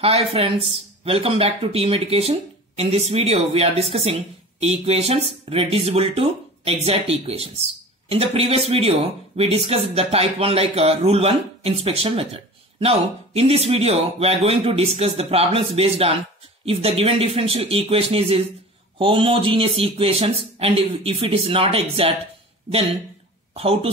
Hi friends, welcome back to Team Education. In this video, we are discussing equations reducible to exact equations. In the previous video, we discussed the type 1 like uh, rule 1 inspection method. Now, in this video, we are going to discuss the problems based on if the given differential equation is, is homogeneous equations and if, if it is not exact, then how to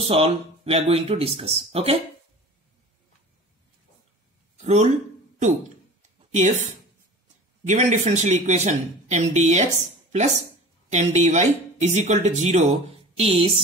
solve we are going to discuss. Okay? Rule 2. If given differential equation mdx plus mdy is equal to 0 is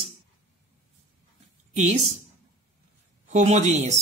is homogeneous.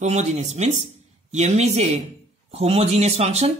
Homogeneous means m is a homogeneous function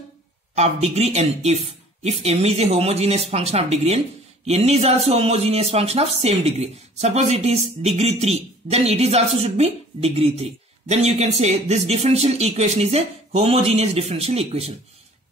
of degree n if if m is a homogeneous function of degree n n is also homogeneous function of same degree. Suppose it is degree 3, then it is also should be degree 3. Then you can say this differential equation is a homogeneous differential equation.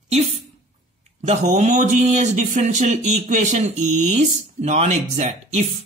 If the homogeneous differential equation is non-exact, if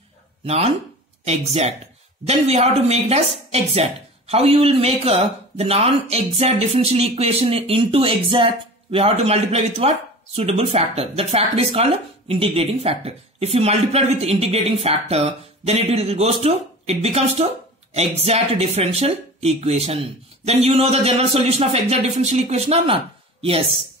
non-exact, then we have to make it as exact. How you will make a, the non-exact differential equation into exact? We have to multiply with what? Suitable factor. That factor is called integrating factor. If you multiply with integrating factor, then it will goes to, it becomes to exact differential equation. Then you know the general solution of exact differential equation or not? Yes.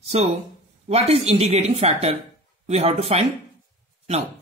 So, what is integrating factor? We have to find now.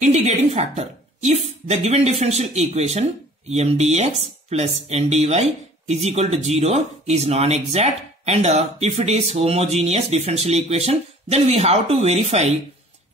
Integrating factor. If the given differential equation mdx plus ndy is equal to 0 is non-exact and uh, if it is homogeneous differential equation then we have to verify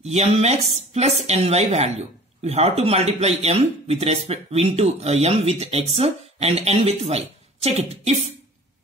mx plus ny value we have to multiply m with respect into uh, m with x and n with y check it if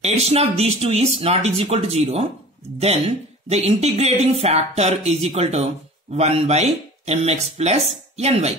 addition of these two is not is equal to 0 then the integrating factor is equal to 1 by mx plus ny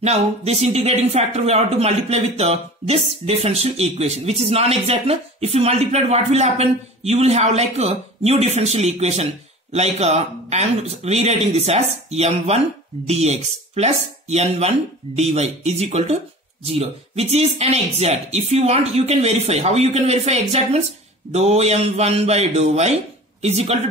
now this integrating factor we have to multiply with uh, this differential equation which is non-exact. If you multiply what will happen? You will have like a new differential equation like uh, I am rewriting this as m1 dx plus n1 dy is equal to 0 which is an exact. If you want you can verify. How you can verify exact means dou m1 by dou y is equal to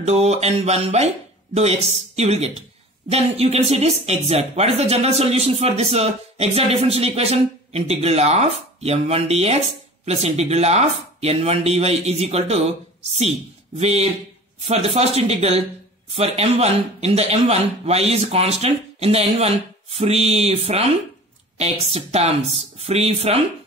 dou n1 by dou x you will get then you can see this exact. What is the general solution for this uh, exact differential equation? Integral of m1 dx plus integral of n1 dy is equal to c. Where for the first integral for m1 in the m1 y is constant in the n1 free from x terms free from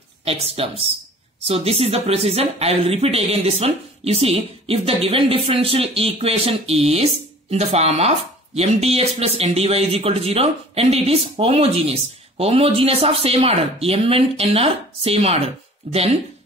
x terms. So this is the procedure. I will repeat again this one. You see if the given differential equation is in the form of mdx plus ndy is equal to 0 and it is homogeneous. Homogeneous of same order. m and n are same order. Then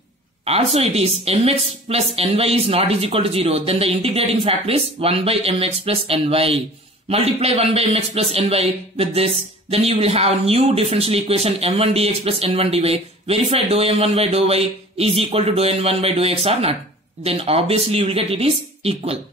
also it is mx plus ny is not is equal to 0. Then the integrating factor is 1 by mx plus ny. Multiply 1 by mx plus ny with this. Then you will have new differential equation m1 dx plus n1 dy. Verify dou m1 by dou y is equal to dou n1 by dou x or not. Then obviously you will get it is equal.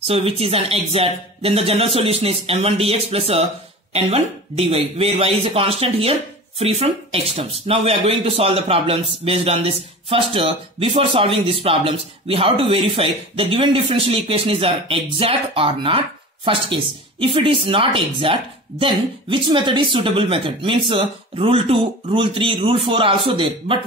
So which is an exact. Then the general solution is m1 dx plus uh, n1 dy where y is a constant here free from x terms. Now we are going to solve the problems based on this. First, uh, before solving these problems, we have to verify the given differential equation is are exact or not. First case, if it is not exact, then which method is suitable method? Means uh, rule 2, rule 3, rule 4 also there. But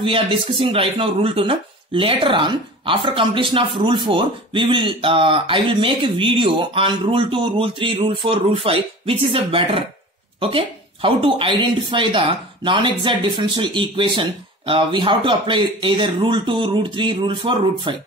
we are discussing right now rule 2. Na? Later on, after completion of rule 4, we will, uh, I will make a video on rule 2, rule 3, rule 4, rule 5, which is a better. Okay. How to identify the non-exact differential equation. Uh, we have to apply either rule 2, rule 3, rule 4, rule 5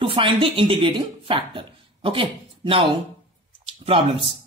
to find the integrating factor. Okay. Now, problems.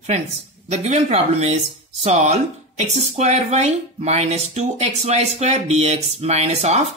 Friends, the given problem is solve x square y minus 2xy square dx minus of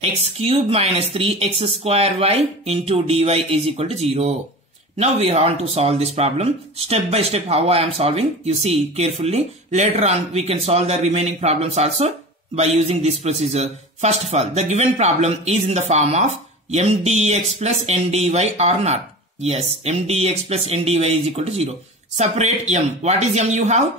x cube minus 3x square y into dy is equal to 0. Now we want to solve this problem step by step how I am solving. You see carefully. Later on we can solve the remaining problems also by using this procedure. First of all, the given problem is in the form of mdx plus ndy or not. Yes, mdx plus ndy is equal to 0. Separate m. What is m you have?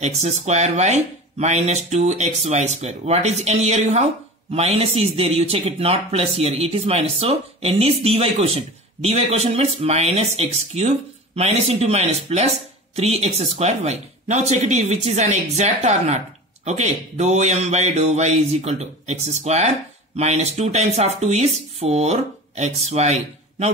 x square y minus 2xy square. What is n here you have? Minus is there. You check it not plus here. It is minus. So n is dy quotient. Dy quotient means minus x cube minus into minus plus 3x square y. Now check it which is an exact or not. Okay. Dou m by dou y is equal to x square minus 2 times of 2 is 4xy. Now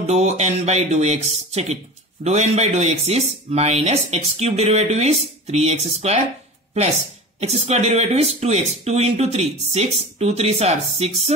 dou n by dou x. Check it. Dou n by dou x is minus x cube derivative is 3x square plus x square derivative is 2x. 2 into 3, 6. 2 3s are 6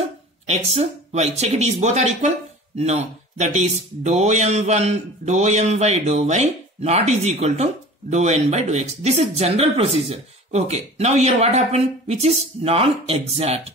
x y. Check it is both are equal? No. That is dou m1 dou m by dou y not is equal to dou n by dou x. This is general procedure. Okay. Now here what happened? Which is non-exact.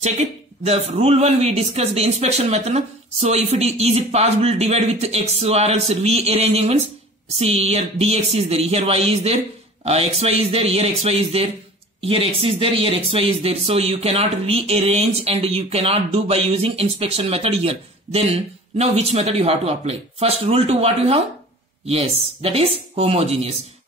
Check it. The rule one we discussed the inspection method. So if it is, is it possible divide with x or else rearranging means see here dx is there, here y is there, uh, xy is there, here xy is there, here x is there, here xy is there. So you cannot rearrange and you cannot do by using inspection method here. Then now which method you have to apply? First rule to what you have? Yes, that is homogeneous.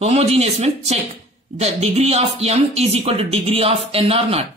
Homogeneous means check the degree of m is equal to degree of n or not.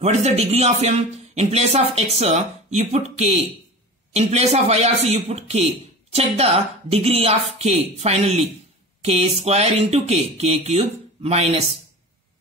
What is the degree of m? In place of x, you put k. In place of y also you put k. Check the degree of k finally. k square into k, k cube minus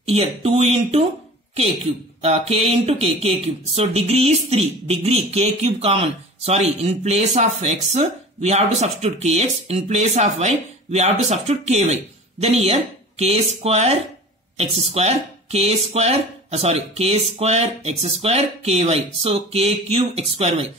here 2 into k cube, uh, k into k, k cube. So degree is 3, degree k cube common. Sorry, in place of x, we have to substitute kx. In place of y, we have to substitute ky. Then here k square x square, k square, uh, sorry, k square x square, ky. So k cube x square y.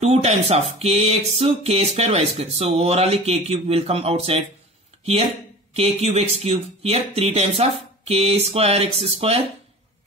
2 times of kx, k square y square. So overall k cube will come outside. Here k cube x cube. Here 3 times of k square x square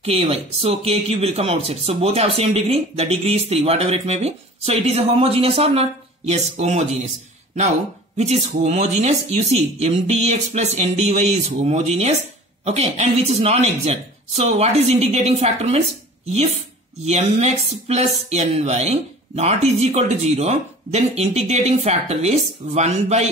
ky. So k cube will come outside. So both have same degree. The degree is 3 whatever it may be. So it is a homogeneous or not? Yes, homogeneous. Now which is homogeneous? You see mdx plus ndy is homogeneous. Okay and which is non-exact. So what is integrating factor means? If mx plus ny not is equal to 0 then integrating factor is 1 by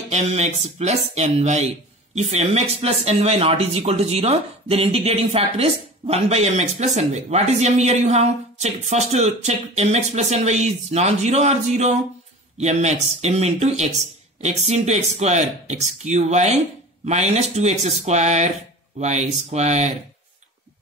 mx plus ny. If mx plus ny not is equal to 0, then integrating factor is 1 by mx plus ny. What is m here you have? Check first check mx plus ny is non-zero or 0? mx, m into x. x into x square, x cube y minus 2x square, y square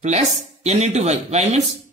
plus n into y. y means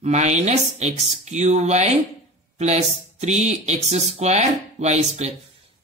minus x cube y plus 3x square y square.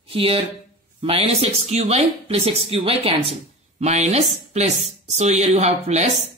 Here minus x cube y plus x cube y cancel. Minus plus. So here you have plus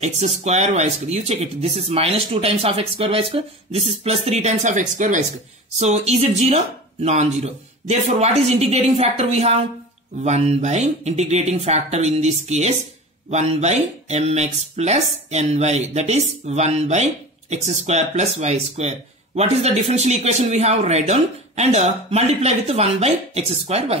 x square y square. You check it. This is minus 2 times of x square y square. This is plus 3 times of x square y square. So is it 0? Non-zero. Therefore what is integrating factor we have? 1 by integrating factor in this case 1 by mx plus ny that is 1 by x square plus y square. What is the differential equation we have write down and uh, multiply with 1 by x square y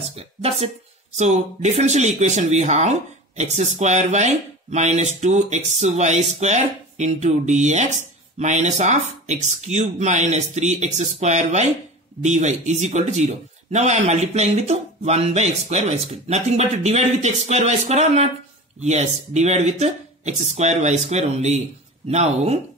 square. That's it. So differential equation we have x square y minus 2xy square into dx minus of x cube minus 3x square y dy is equal to 0. Now I am multiplying with 1 by x square y square. Nothing but divide with x square y square or not? Yes, divide with x square y square only. Now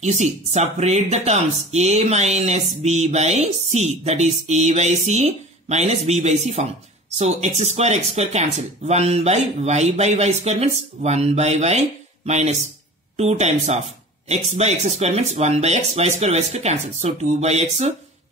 you see separate the terms a minus b by c that is a by c minus b by c form. So x square x square cancel. 1 by y by y square means 1 by y minus 2 times of x by x square means 1 by x y square y square cancel. So 2 by x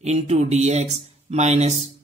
into dx minus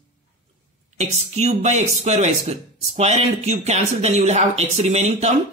x cube by x square y square. Square and cube cancel then you will have x remaining term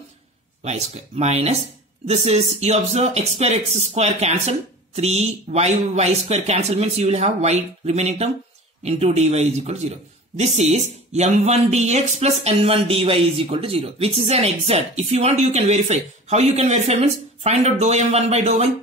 y square minus this is you observe x square x square cancel 3 y y square cancel means you will have y remaining term into dy is equal to 0. This is m1 dx plus n1 dy is equal to 0 which is an exact. If you want you can verify. How you can verify means find out dou m1 by dou y.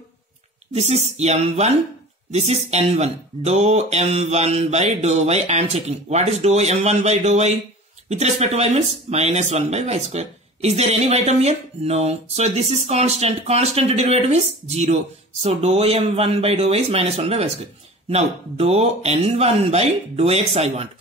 This is m1 this is n1 dou m1 by dou y I am checking. What is dou m1 by dou y? With respect to y means minus 1 by y square. Is there any y term here? No. So this is constant. Constant derivative is 0. So dou m1 by dou y is minus 1 by y square. Now dou n1 by dou x I want.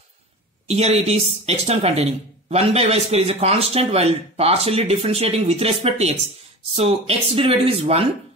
Here it is x term containing 1 by y square is a constant while partially differentiating with respect to x. So x derivative is 1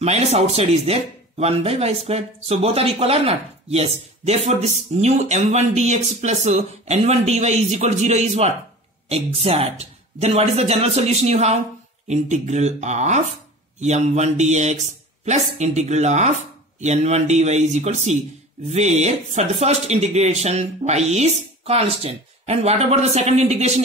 minus outside is there 1 by y square. So both are equal or not? Yes. Therefore this new m1 dx plus uh, n1 dy is equal to 0 is what? Exact. Then what is the general solution you have? Integral of m1 dx plus integral of n1 dy is equal to c. Where for the first integration y is constant. And what about the second integration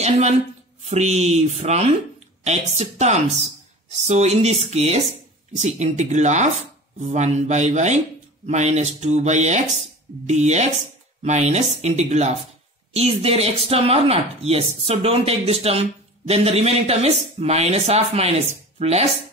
n1? Free from x terms. So in this case, you see integral of 1 by y minus 2 by x dx minus integral of. Is there x term or not? Yes. So don't take this term. Then the remaining term is minus of minus plus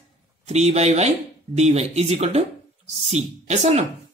3 by y dy is equal to c. Yes or no?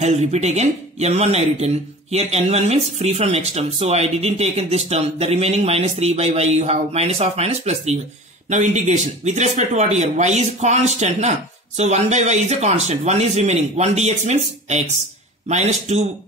I'll repeat again. m1 I written. Here n1 means free from x term. So I didn't take in this term. The remaining minus 3 by y you have minus of minus plus 3 by. Now integration. With respect to what here? y is constant. Na? So 1 by y is a constant. 1 is remaining. 1 dx means x. Minus 2,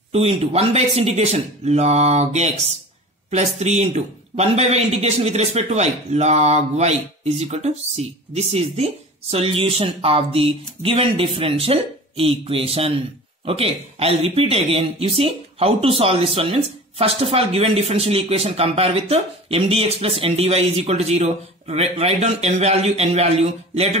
2 into 1 by x integration. Log x. Plus 3 into 1 by y integration with respect to y. Log y is equal to c. This is the solution of the given differential equation. Okay, I'll repeat again. You see how to solve this one means first of all given differential equation compare with the mdx plus ndy is equal to 0. Write down m value n value. Later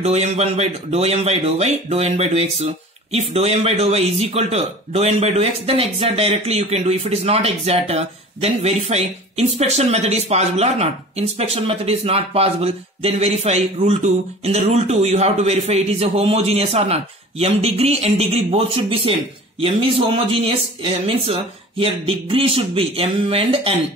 do m1 by do m by dou y do n by dou x. If dou m by dou y is equal to dou n by dou x then exact directly you can do. If it is not exact uh, then verify inspection method is possible or not. Inspection method is not possible then verify rule 2. In the rule 2 you have to verify it is a homogeneous or not m degree and degree both should be same m is homogeneous uh, means uh, here degree should be m and n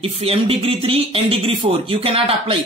if m degree 3 n degree 4 you cannot apply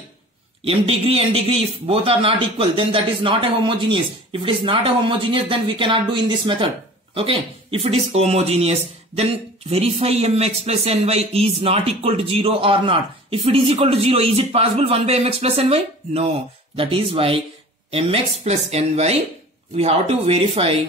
m degree and degree if both are not equal then that is not a homogeneous. If it is not a homogeneous then we cannot do in this method. Okay? If it is homogeneous then verify mx plus ny is not equal to 0 or not. If it is equal to 0 is it possible 1 by mx plus ny no. That is why mx plus ny we have to verify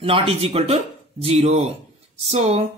not is equal to 0. So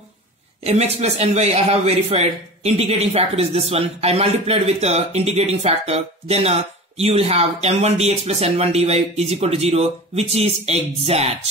mx plus ny I have verified integrating factor is this one. I multiplied with the integrating factor then uh, you will have m1 dx plus n1 dy is equal to 0 which is exact.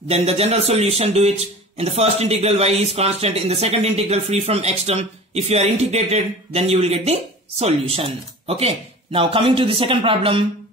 Then the general solution do it in the first integral y is constant in the second integral free from x term. If you are integrated then you will get the solution. Okay. Now coming to the second problem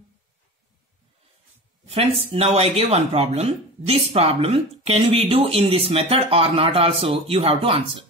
Friends, now I gave one problem. This problem can we do in this method or not also you have to answer.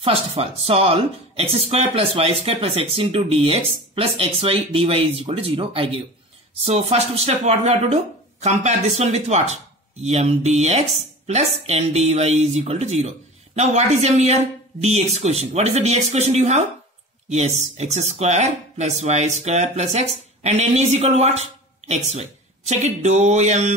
First of all, solve x square plus y square plus x into dx plus xy dy is equal to 0 I gave. So first step what we have to do? Compare this one with what? m dx plus n dy is equal to 0. Now what is m here? dx quotient. What is the dx quotient you have? Yes, x square plus y square plus x and n is equal to what? xy. Check it dou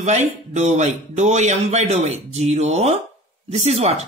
my dou y. Dou my dou y. 0. This is what?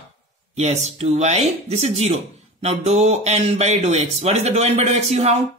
Yes, 2y. This is 0. Now dou n by dou x. What is the dou n by dou x you have?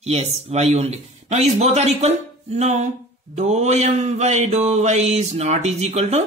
Yes, y only. Now is both are equal? No. Dou m by dou y is not is equal to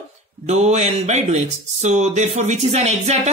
dou n by dou x. So therefore which is an exact?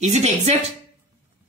Is it exact?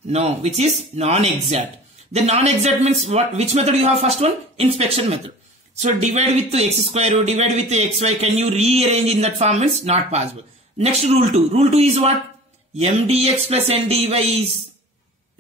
No, which is non-exact. The non-exact means what? Which method you have first one? Inspection method. So divide with x square or divide with xy. Can you rearrange in that form? It's not possible. Next rule 2. Rule 2 is what? M dx plus n dy is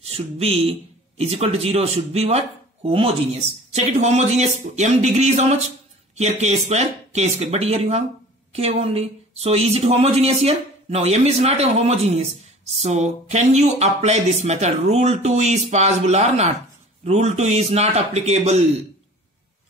should be is equal to 0 should be what? Homogeneous. Check it homogeneous. m degree is how much? Here k square, k square. But here you have k only. So is it homogeneous here? No, m is not a homogeneous. So can you apply this method? Rule 2 is possible or not? Rule 2 is not applicable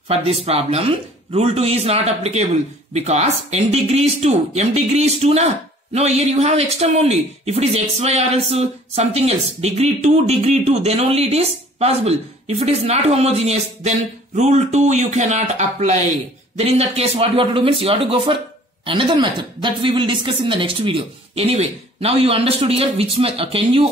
for this problem rule 2 is not applicable because n degree is 2 m degree is 2 na no here you have term only. If it is xy or else something else. Degree 2 degree 2 then only it is possible. If it is not homogeneous then rule 2 you cannot apply. Then in that case what you have to do means you have to go for another method that we will discuss in the next video. Anyway now you understood here which method uh, can you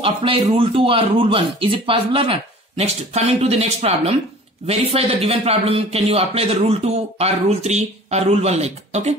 apply rule 2 or rule 1 is it possible or not? Next coming to the next problem. Verify the given problem. Can you apply the rule 2 or rule 3 or rule 1 like okay?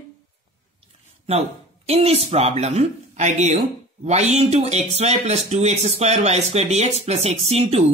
Now in this problem i gave y into xy plus 2x square y square dx plus x into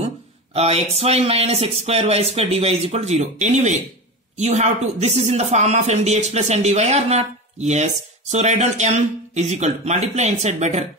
uh, xy minus x square y square dy is equal to 0. Anyway, you have to, this is in the form of mdx plus ndy or not? Yes. So write down m is equal to, multiply inside better,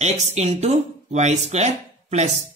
x into y square plus,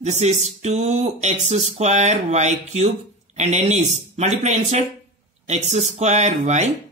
this is 2x square y cube and n is, multiply inside x square y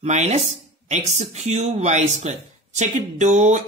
minus x cube y square. Check it dou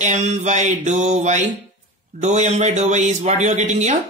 my dou y. Dou my dou y is what you are getting here?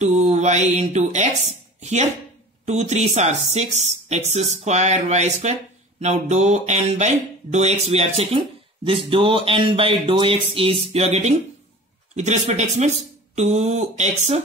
2y into x. Here 2 3s are 6 x square y square. Now dou n by dou x we are checking. This dou n by dou x is you are getting with respect to x means 2x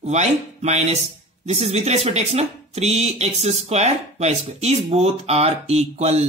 y minus this is with respect to x na 3x square y square is both are equal.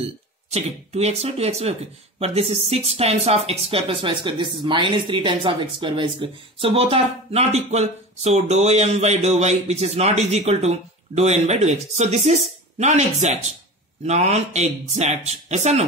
Check it. 2xy, 2xy, okay. But this is 6 times of x square plus y square. This is minus 3 times of x square y square. So both are not equal. So dou m by dou y which is not is equal to dou n by dou x. So this is non-exact. Non-exact. Yes or no?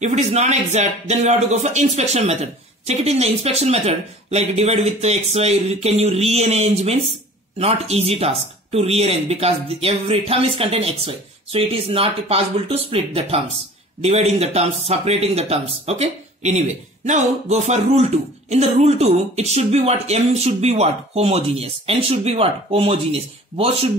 If it is non-exact, then we have to go for inspection method. Check it in the inspection method, like divide with xy, can you rearrange means not easy task to rearrange because every term is contain xy. So it is not possible to split the terms, dividing the terms, separating the terms. Okay. Anyway, now go for rule 2. In the rule 2, it should be what? M should be what? Homogeneous. N should be what? Homogeneous. Both should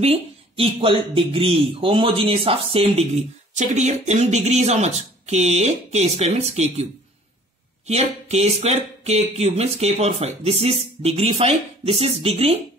be equal degree. Homogeneous of same degree. Check it here. M degree is how much? K. K square means K cube. Here K square K cube means K power 5. This is degree 5. This is degree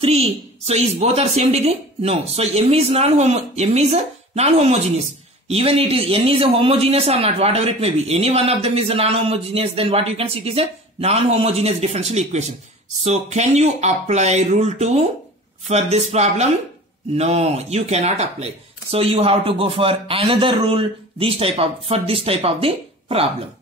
3. So is both are same degree? No. So M is non-homo, M is non-homogeneous. Even it is, N is a homogeneous or not, whatever it may be. Any one of them is a non-homogeneous, then what you can see it is a non-homogeneous differential equation. So can you apply rule 2 for this problem? No, you cannot apply. So you have to go for another rule this type of, for this type of the problem.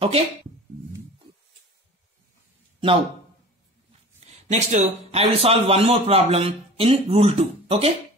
Okay. Now, Next, I will solve one more problem in rule 2. Okay.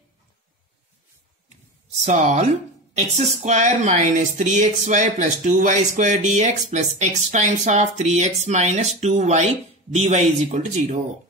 Solve x square minus 3xy plus 2y square dx plus x times of 3x minus 2y dy is equal to 0.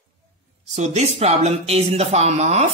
So this problem is in the form of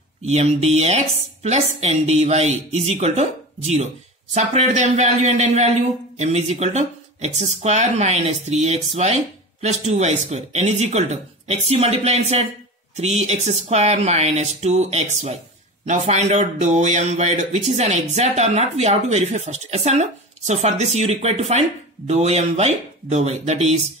mdx plus ndy is equal to 0. Separate the m value and n value. m is equal to x square minus 3xy plus 2y square. n is equal to x you multiply inside 3x square minus 2xy. Now find out dou m by dou, which is an exact or not we have to verify first. Yes or no? So for this you require to find dou m by dou y. That is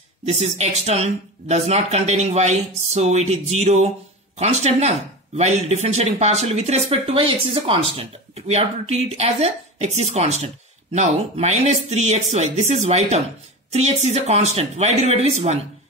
this is x term does not containing y so it is 0 constant now. While differentiating partially with respect to y x is a constant. We have to treat it as a x is constant. Now minus 3xy this is y term. 3x is a constant. y derivative is 1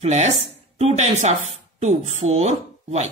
plus 2 times of 2, 4, y.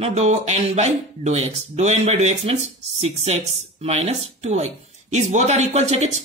Now dou n by dou x. Dou n by dou x means 6x minus 2y. Is both are equal? Check it.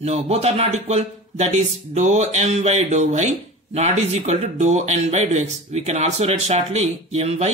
No, both are not equal. That is dou m by dou y not is equal to dou n by dou x. We can also write shortly m by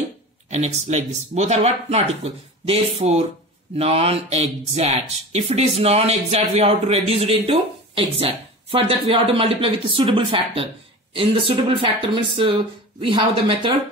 nx like this. Both are what? Not equal. Therefore, non-exact. If it is non-exact, we have to reduce it into exact. For that, we have to multiply with a suitable factor in the suitable factor means uh, we have the method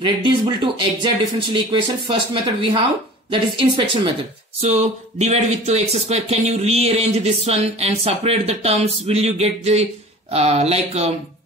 reducible to exact differential equation. First method we have that is inspection method. So divide with x square. Can you rearrange this one and separate the terms? Will you get the uh, like um,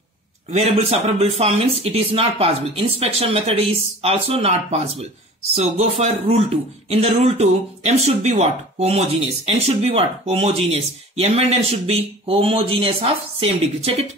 variable separable form means it is not possible. Inspection method is also not possible. So go for rule 2. In the rule 2, m should be what? Homogeneous. n should be what? Homogeneous. m and n should be homogeneous of same degree. Check it.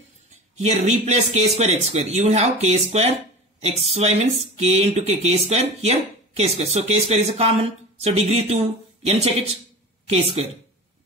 Here replace k square x square. You will have k square xy means k into k, k square. Here k square. So k square is a common. So degree 2, n check it, k square.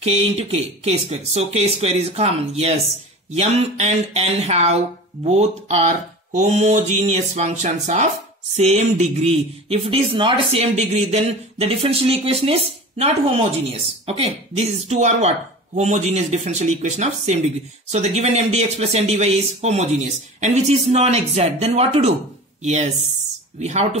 k into k, k square. So k square is a common. Yes. m and n have both are homogeneous functions of same degree. If it is not same degree, then the differential equation is not homogeneous. Okay. These two are what? Homogeneous differential equation of same degree. So the given mdx plus ndy is homogeneous and which is non-exact. Then what to do? Yes, we have to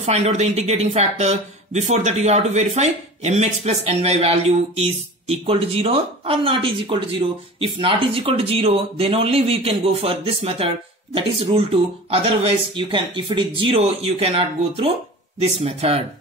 find out the integrating factor. Before that you have to verify mx plus ny value is equal to 0 or not is equal to 0. If not is equal to 0 then only we can go for this method that is rule 2 otherwise you can if it is 0 you cannot go through this method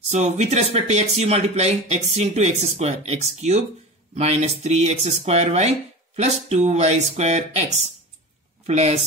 so with respect to x you multiply x into x square x cube minus 3x square y plus 2y square x plus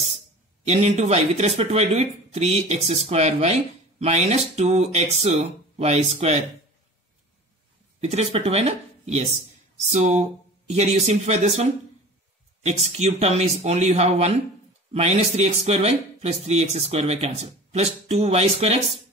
n into y. With respect to y do it. 3x square y minus 2x y square. With respect to y na? yes. So here you simplify this one. x cube term is only you have 1 minus 3x square y plus 3x square y cancel. Plus 2y square x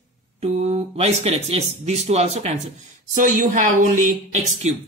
2y square x. Yes these two also cancel. So you have only x cube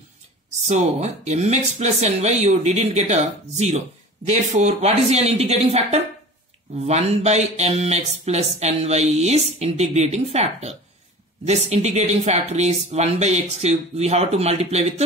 so mx plus ny you didn't get a 0 therefore what is an integrating factor? 1 by mx plus ny is integrating factor. This integrating factor is 1 by x cube. We have to multiply with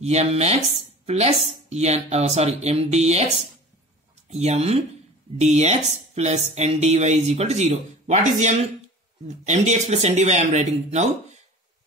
mx plus n uh, sorry mdx m dx plus ndy is equal to 0. What is m mdx plus ndy I am writing now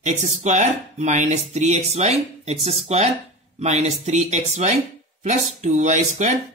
x square minus 3xy x square minus 3xy plus 2y square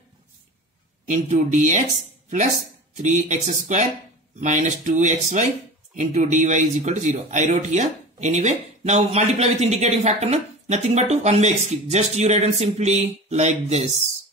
into dx plus 3x square minus 2xy into dy is equal to 0. I wrote here anyway. Now multiply with integrating factor. No? Nothing but to 1 by x cube. Just you write and simply like this.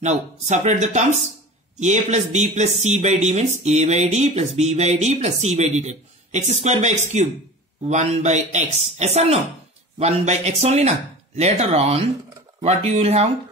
Now separate the terms a plus b plus c by d means a by d plus b by d plus c by d. x square by x cube 1 by x. Yes or no? 1 by x only na. Later on what you will have?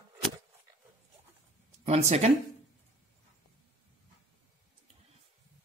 One second.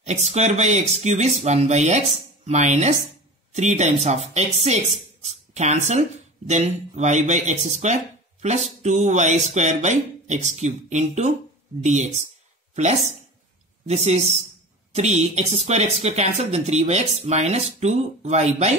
x square by x cube is 1 by x minus 3 times of x x cancel then y by x square plus 2y square by x cube into dx plus this is 3 x square x square cancel then 3 by x minus 2y by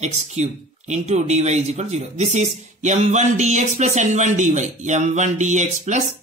x cube into dy is equal to 0. This is m1 dx plus n1 dy. m1 dx plus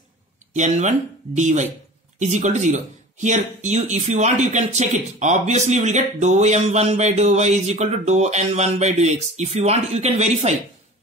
n1 dy is equal to 0. Here you if you want you can check it. Obviously you will get dou m1 by dou y is equal to dou n1 by dou x. If you want you can verify.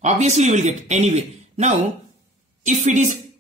Obviously you will get anyway. Now if it is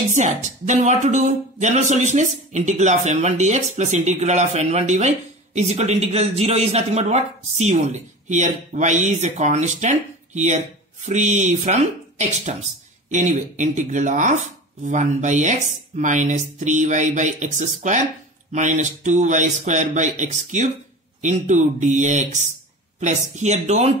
exact, then what to do? General solution is integral of m1 dx plus integral of n1 dy is equal to integral 0 is nothing but what? c only. Here y is a constant. Here free from x terms. Anyway, integral of 1 by x minus 3y by x square minus 2y square by x cube into dx plus here don't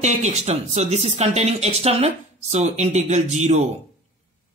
take x term. So this is containing x term. So integral 0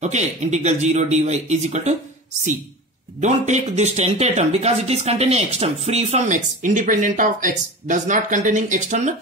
Okay, integral 0 dy is equal to c. Don't take this entire term because it is containing x term free from x independent of x does not containing x term.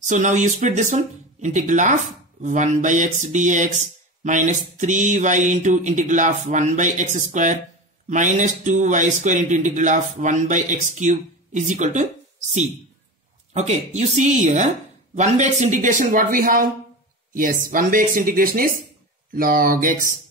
So now you split this one integral of 1 by x dx minus 3y into integral of 1 by x square minus 2y square into integral of 1 by x cube is equal to c. Okay, you see here 1 by x integration what we have? Yes, 1 by x integration is log x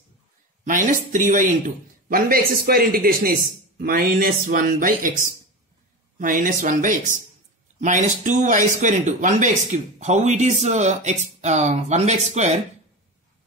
minus 3y into 1 by x square integration is minus 1 by x minus 1 by x minus 2y square into 1 by x cube. How it is uh, x, uh, 1 by x square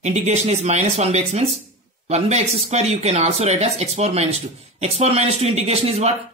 integration is minus 1 by x means 1 by x square you can also write as x power minus 2. x power minus 2 integration is what?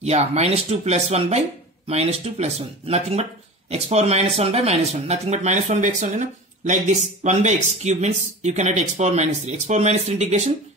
Yeah, minus 2 plus 1 by minus 2 plus 1. Nothing but x power minus 1 by minus 1. Nothing but minus 1 by x only. No? Like this 1 by x cube means you can write x power minus 3 x power minus 3 integration?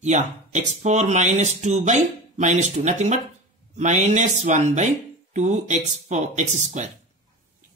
Yeah. x power minus 2 by minus 2 nothing but minus 1 by 2 x power x square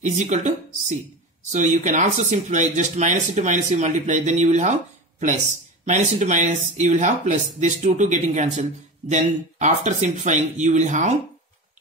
is equal to c. So you can also simplify. Just minus into minus you multiply. Then you will have plus. Minus into minus you will have plus. This 2 2 getting cancelled. Then after simplifying you will have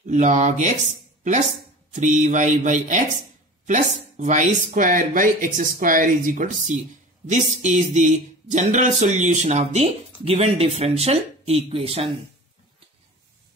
log x plus 3y by x plus y square by x square is equal to c. This is the general solution of the given differential equation.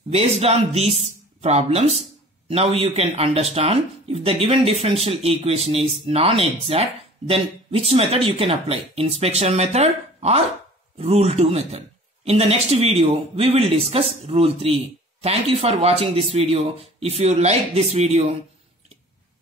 Based on these problems, now you can understand if the given differential equation is non-exact, then which method you can apply, inspection method or rule 2 method. In the next video, we will discuss rule 3. Thank you for watching this video. If you like this video,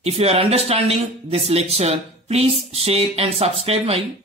if you are understanding this lecture, please share and subscribe my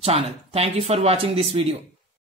channel. Thank you for watching this video.